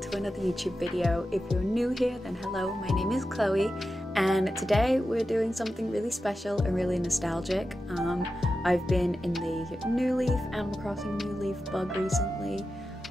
to another YouTube video. If you're new here, then hello, my name is Chloe, and today we're doing something really special and really nostalgic. Um, I've been in the New Leaf, Animal Crossing New Leaf bug recently,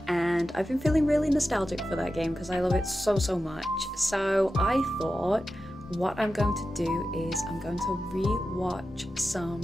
and I've been feeling really nostalgic for that game because I love it so, so much. So I thought what I'm going to do is I'm going to re-watch some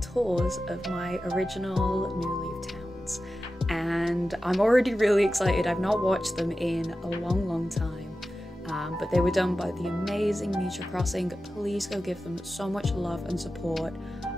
tours of my original New Leaf towns and I'm already really excited. I've not watched them in a long, long time, um, but they were done by the amazing Mischa Crossing. Please go give them so much love and support.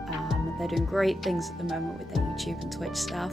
Um, they're doing great things at the moment with their YouTube and Twitch stuff.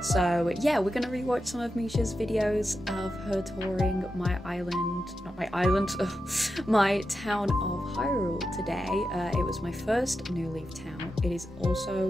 So yeah, we're gonna rewatch some of Mischa's videos of her touring my island, not my island, my town of Hyrule today. Uh, it was my first New Leaf town. It is also.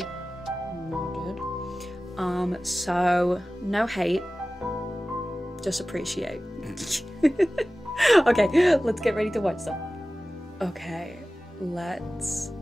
Um, so no hate, just appreciate. okay, let's get ready to watch some. Okay, let's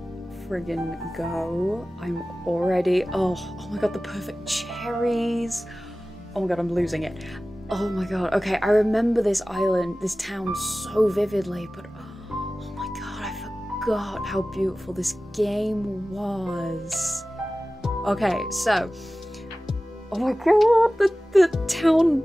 friggin' go. I'm already, oh, oh my god, the perfect cherries. Oh my god, I'm losing it. Oh my god, okay, I remember this island, this town so vividly, but oh my god, I forgot how beautiful this game was. Okay, so Oh my god, the, the town,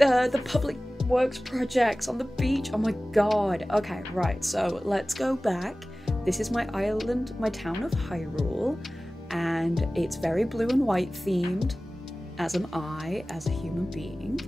uh, the public works projects on the beach. Oh my god. Okay, right, so let's go back. This is my island, my town of Hyrule, and it's very blue and white themed, as am I, as a human being.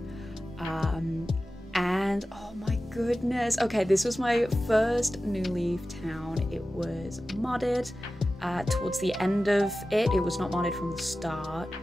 Um, and oh my goodness. Okay, this was my first New Leaf town. It was modded uh, towards the end of it, it was not modded from the start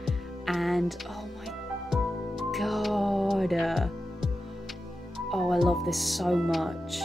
and oh my god. Oh i love this so much.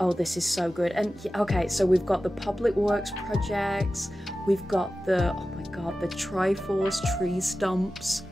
Oh this is so good. And okay so we've got the public works projects. We've got the oh my god the triforce tree stumps.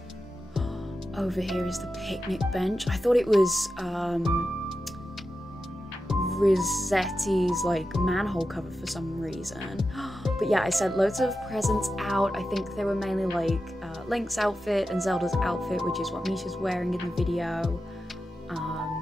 Over here is the picnic bench. I thought it was um Rossetti's like manhole cover for some reason. But yeah, I sent loads of presents out. I think they were mainly like uh, Link's outfit and Zelda's outfit, which is what Mischa's wearing in the video. Um,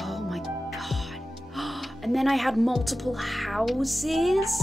oh my god. And then I had multiple houses.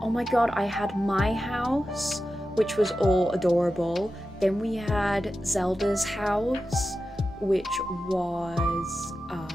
Oh my god, I had my house, which was all adorable. Then we had Zelda's house, which was. Uh,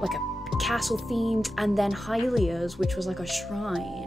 like a castle themed, and then Hylia's, which was like a shrine.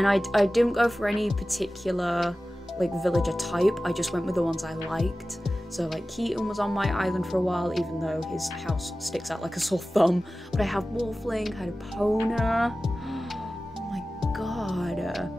And I, I didn't go for any particular like villager type, I just went with the ones I liked. So like Keaton was on my island for a while, even though his house sticks out like a sore thumb. But I have Wolflink, I had pona Oh my god.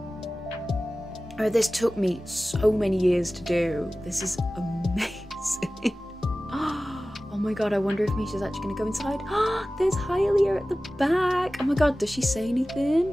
Oh, this took me so many years to do. This is amazing oh my god, I wonder if Mischa's actually gonna go inside. Ah, there's Hylia at the back. Oh my god, does she say anything?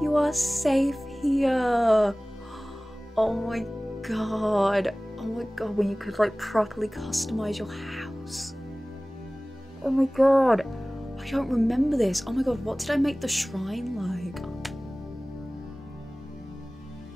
You are safe here. Oh my god. Oh my god, when you could like properly customize your house. Oh my god. I don't remember this. Oh my god, what did I make the shrine like?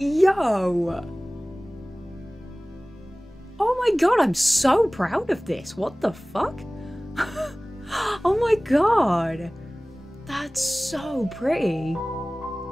Yo! Oh my god, I'm so proud of this. What the fuck? oh my god. That's so pretty.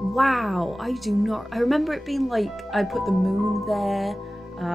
Wow, I do not. I remember it being like I put the moon there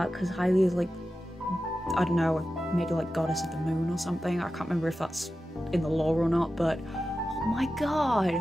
because uh, Hylia is like, I don't know, maybe like goddess of the moon or something. I can't remember if that's in the lore or not, but oh my god.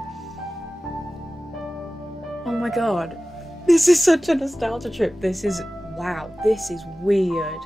Oh my god. This is such a nostalgia trip. This is wow, this is weird.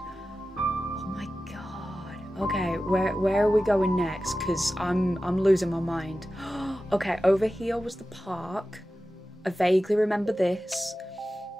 Oh my god. Okay, where where are we going next? Cause I'm I'm losing my mind. okay, over here was the park. I vaguely remember this.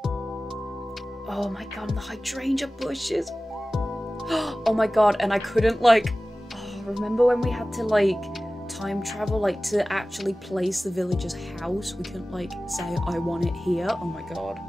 Oh my god, the hydrangea bushes. oh my god, and I couldn't like oh, remember when we had to like time travel like to actually place the villager's house we couldn't like say i want it here oh my god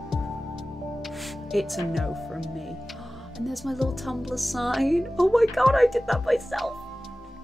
it's a no from me. And there's my little Tumblr sign. Oh my god, I did that myself.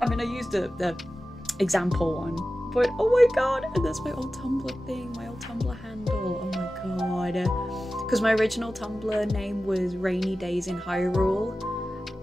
I mean, I used the example one, but oh my god. And there's my old Tumblr thing, my old Tumblr handle. Oh my god. Because my original Tumblr name was Rainy Days in Hyrule.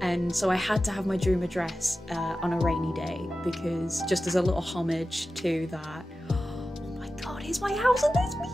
And so I had to have my dream address uh, on a rainy day because just as a little homage to that. Oh my god, here's my house and there's me.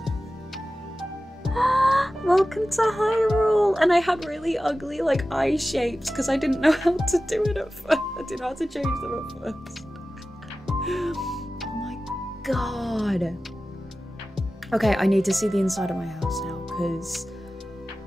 Welcome to Hyrule! And I had really ugly like eye shapes because I didn't know how to do it at first. I didn't know how to change them at first. God. Okay, I need to see the inside of my house now because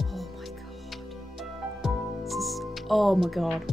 oh my god. This is oh my god.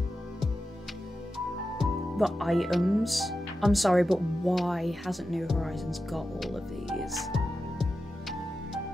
The items. I'm sorry, but why hasn't New Horizons got all of these?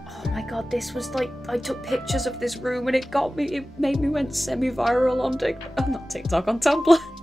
Oh my god, this was like I took pictures of this room and it got me it made me went semi-viral on TikTok oh, uh, not TikTok on Tumblr.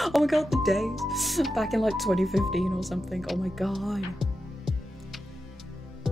oh my god, the days. Back in like 2015 or something. Oh my god.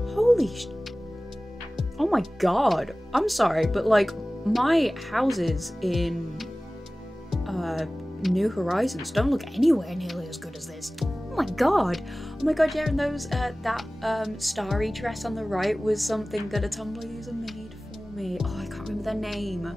Holy sh Oh my god. I'm sorry, but like my houses in uh New Horizons don't look anywhere nearly as good as this. Oh my god. Oh my god, yeah, and those uh, that um starry dress on the right was something that a Tumblr user made for me. Oh, I can't remember their name.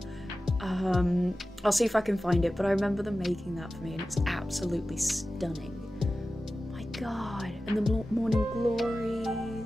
Um I'll see if I can find it, but I remember them making that for me and it's absolutely stunning. Oh my god. And the morning glory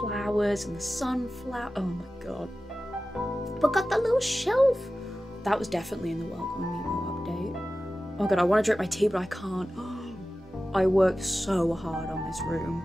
flowers and the sunflower. Oh my god. But got that little shelf. That was definitely in the Welcome Amiibo update. Oh god, I want to drink my tea, but I can't. I worked so hard on this room.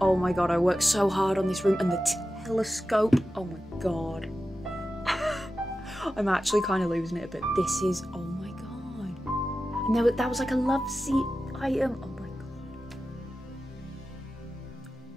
Oh my god, I worked so hard on this room and the telescope. Oh my god. I'm actually kind of losing it a bit. This is, oh my god. And there, that was like a love seat item. Oh my god.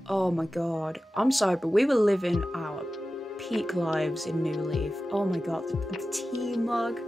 Oh my god. I'm sorry, but we were living our peak lives in New Leaf. Oh my god. The, the tea mug,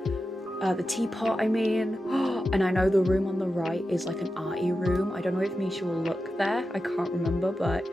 uh, the teapot, I mean. and I know the room on the right is like an arty room. I don't know if Mischa will look there. I can't remember, but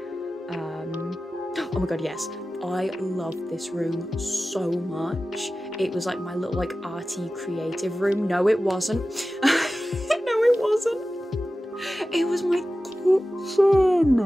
um, oh my god, yes. I love this room so much. It was like my little like arty creative room. No, it wasn't. no, it wasn't. It was my kitchen.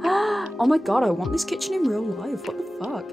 oh my god, I want this kitchen in real life. What the fuck?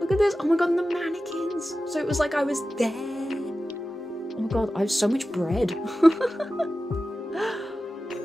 Look at this. Oh my god, and the mannequins. So it was like I was there. Oh my god, I have so much bread. oh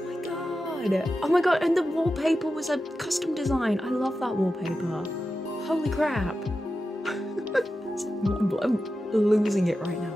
my god. Oh my god, and the wallpaper was a custom design. I love that wallpaper. Holy crap. I'm losing it right now.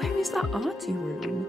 Where is that arty room?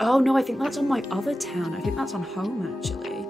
Oh no, I think that's on my other town. I think that's on home actually.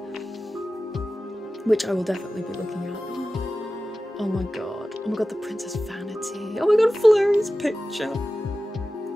Which I will definitely be looking at. Oh my god. Oh my god, the Princess Vanity. Oh my god, Flurry's picture.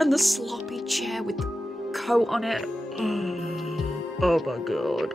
And the sloppy chair with the coat on it. Mm. Oh my god.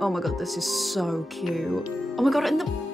Oh my god, this is so cute. Oh my god, and the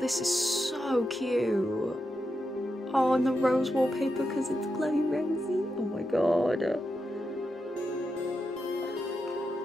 this is so cute. Oh, and the rose wallpaper because it's glowy rosy. Oh my god.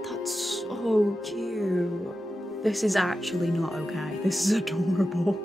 That's so cute. This is actually not okay. This is adorable.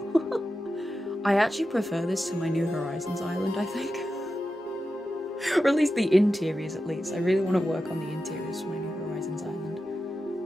I actually prefer this to my New Horizons island, I think. or at least the interiors, at least. I really want to work on the interiors for my New Horizons island.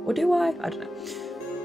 Or do I? I don't know.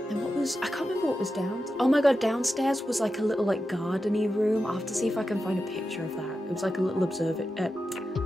And what was, I can't remember what was down. Oh my god, downstairs was like a little like gardeny room. I'll have to see if I can find a picture of that. It was like a little observer, uh,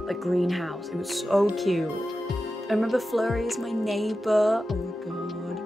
like greenhouse. It was so cute. I remember Flurry is my neighbor. Oh my god.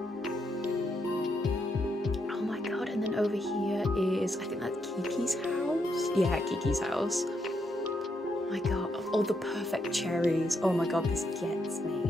Oh my god, and then over here is, I think that's Kiki's house. Yeah, Kiki's house. Oh my god, all the perfect cherries. Oh my god, this gets me.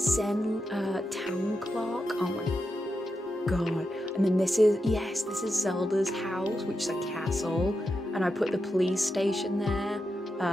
Zen uh, town clock. Oh my god. And then this is, yes, this is Zelda's house, which is a castle. And I put the police station there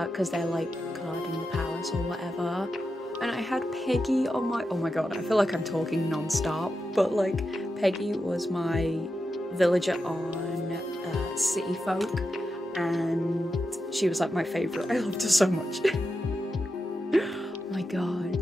because uh, they're like guarding the palace or whatever and I had Peggy on my oh my god I feel like I'm talking non-stop but like Peggy was my villager on uh, City Folk and she was like my favorite I loved her so much oh my god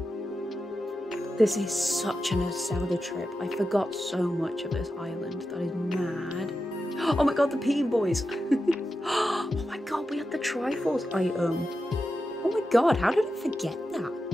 this is such an nostalgia trip I forgot so much of this island that is mad oh my god the Peeing Boys oh my god we had the Triforce item oh my god how did I forget that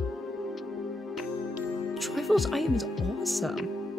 Triforce item is awesome.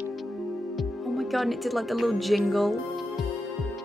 Oh my god, and it did like the little jingle.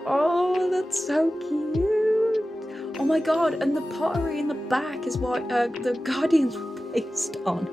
Oh, that's so cute. Oh my god, and the pottery in the back is what uh, the Guardians were based on.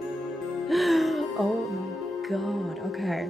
Oh my god, okay.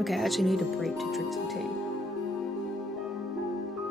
Okay, I actually need a break to drink some tea.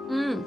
Mmm.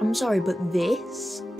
I'm sorry, but this?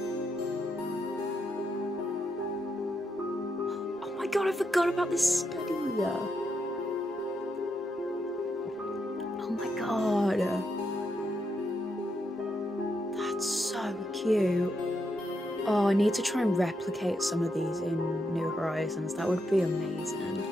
Oh my god, I forgot about this study. Oh my god. That's so cute. Oh, I need to try and replicate some of these in New Horizons. That would be amazing.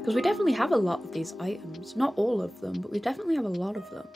Because we definitely have a lot of these items. Not all of them, but we definitely have a lot of them.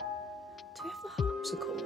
Do we have the harpsichord?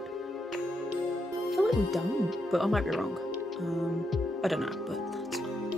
I feel like we don't, but I might be wrong. Um, I don't know, but that's, oh my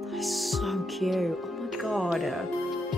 god. That's so cute. Oh my god.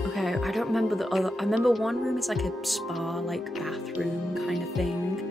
Okay, I don't remember the other, I remember one room is like a spa, like bathroom kind of thing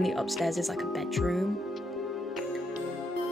and the upstairs is like a bedroom.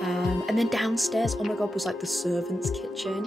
Um, and then downstairs, oh my god, was like the servant's kitchen.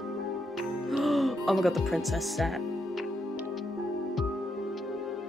oh my god, the princess set.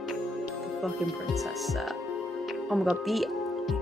The fucking princess set. Oh my god, the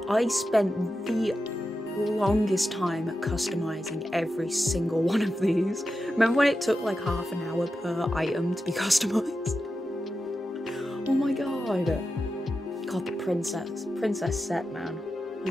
I spent the longest time customizing every single one of these. Remember when it took like half an hour per item to be customized? Oh my god. God, the princess. Princess set, man.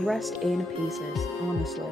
Rest in pieces, honestly.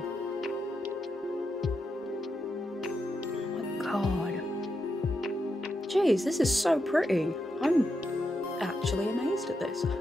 Oh my god. Jeez, this is so pretty. I'm actually amazed at this.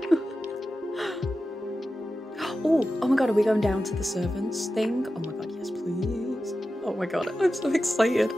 oh, oh my god, are we going down to the servants thing? Oh my god, yes, please. Oh my god, I'm so excited.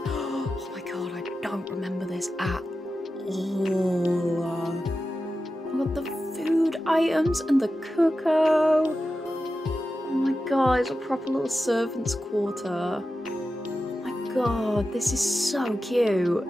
Items and the cocoa. Oh my god, it's a proper little servant's quarter. Oh my god, this is so cute.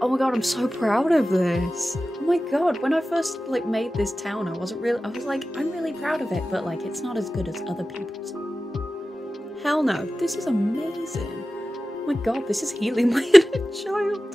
Oh my god, I'm so proud of this. Oh my god, when I first like made this town, I wasn't really I was like, I'm really proud of it, but like it's not as good as other people's. Hell no, this is amazing. Oh my god, this is healing my inner child.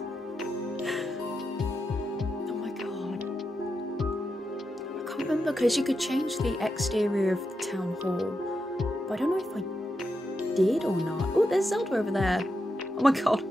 Because you could change the exterior of the town hall. But I don't know if I did or not. Oh, there's Zelda over there. Oh my god.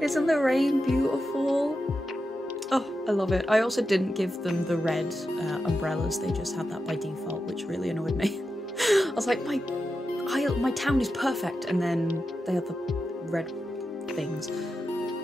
Isn't the rain beautiful? Oh, I love it. I also didn't give them the red uh, umbrellas. They just had that by default, which really annoyed me. I was like, my, I, my town is perfect. And then they had the red things.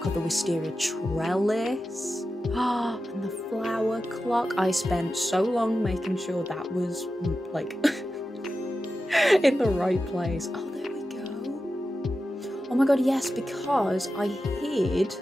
Got the wisteria trellis. Ah, and the flower clock. I spent so long making sure that was like in the right place. Oh, there we go. Oh my god, yes, because I hid,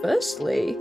firstly,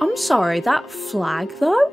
I'm sorry, that flag though?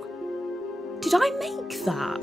Did I make that?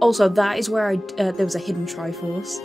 Also, that is where I uh, there was a hidden Triforce,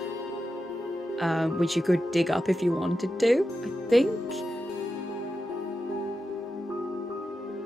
um, which you could dig up if you wanted to. I think.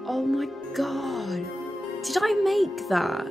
Oh my god! Did I make that?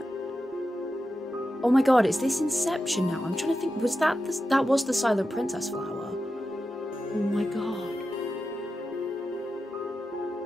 Oh my god! Is this Inception now? I'm trying to think. Was that the, that was the Silent Princess flower? Oh my god!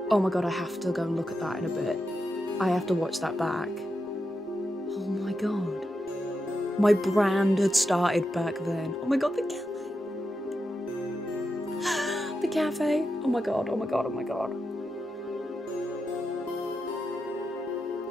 Oh my god! I have to go and look at that in a bit. I have to watch that back. Oh my god. My brand had started back then. Oh my god, the cafe. the cafe. Oh my god, oh my god, oh my god.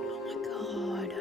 Oh my god.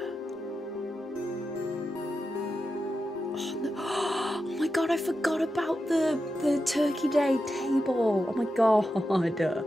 Oh, oh my god, I forgot about the, the Turkey Day table. Oh my god.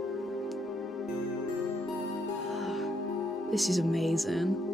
This is amazing.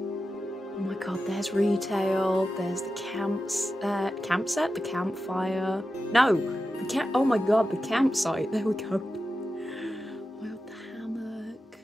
Oh my god, there's retail, there's the camps, uh, the campfire. No, the camp, oh my god, the campsite, there we go. Oh my god, the hammock.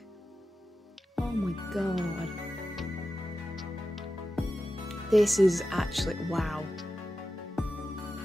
Oh my god. This is actually, wow.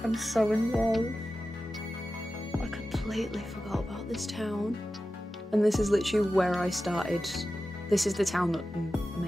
I'm so in love. I completely forgot about this town. And this is literally where I started. This is the town that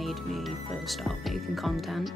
made me first start making content.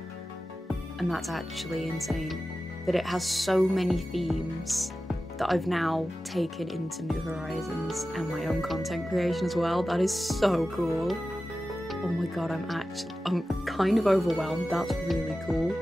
And that's actually insane. That it has so many themes that I've now taken into New Horizons and my own content creation as well. That is so cool. Oh my god, I'm actually, I'm kind of overwhelmed. That's really cool.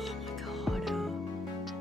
Oh my god.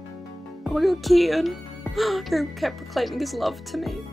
Oh my god, Keaton, who kept proclaiming his love to me.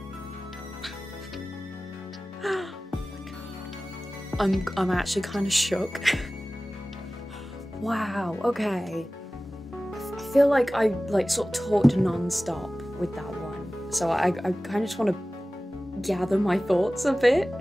I'm, I'm actually kind of shook. wow, okay I feel like I like sort of talked non-stop with that one. So I, I kind of just want to gather my thoughts a bit.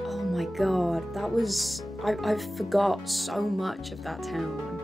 Oh my god, that was I, I forgot so much of that town.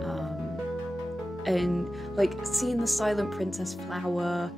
Um, and like seeing the silent princess flower,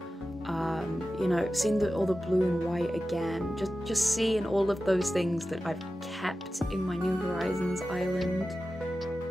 um, you know, seeing the, all the blue and white again, just just seeing all of those things that I've kept in my New Horizons island.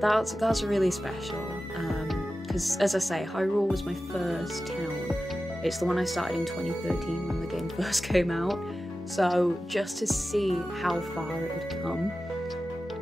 That's that's really special. Um, because as I say, Hyrule was my first town. It's the one I started in 2013 when the game first came out. So just to see how far it had come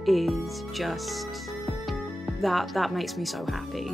is just that that makes me so happy.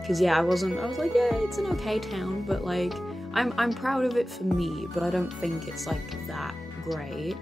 Because um, yeah, I wasn't. I was like, yeah, it's an okay town, but like, I'm I'm proud of it for me, but I don't think it's like that great.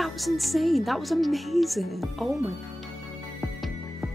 That was insane. That was amazing. Oh my.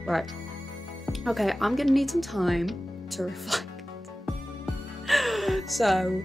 Right. Okay, I'm gonna need some time to reflect. so,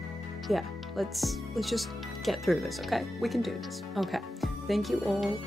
yeah, let's let's just get through this, okay? We can do this. Okay. Thank you all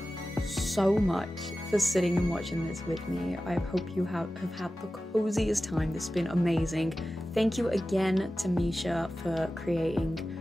so much for sitting and watching this with me. I hope you have, have had the coziest time. This has been amazing. Thank you again to Mischa for creating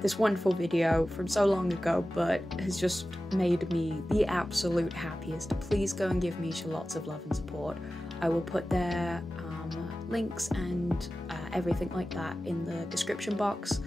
this wonderful video from so long ago, but has just made me the absolute happiest. Please go and give Mischa lots of love and support. I will put their um, links and uh, everything like that in the description box.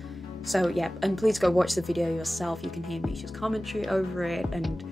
So yeah, and please go watch the video yourself. You can hear Mischa's commentary over it, and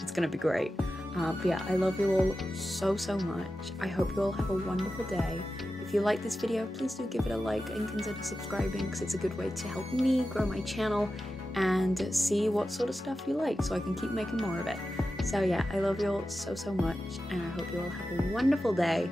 it's gonna be great. Uh, but yeah, I love you all so so much. I hope you all have a wonderful day. If you like this video, please do give it a like and consider subscribing because it's a good way to help me grow my channel and see what sort of stuff you like so I can keep making more of it. So yeah, I love you all so, so much, and I hope you all have a wonderful day.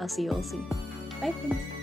I'll see you all soon. Bye, friends.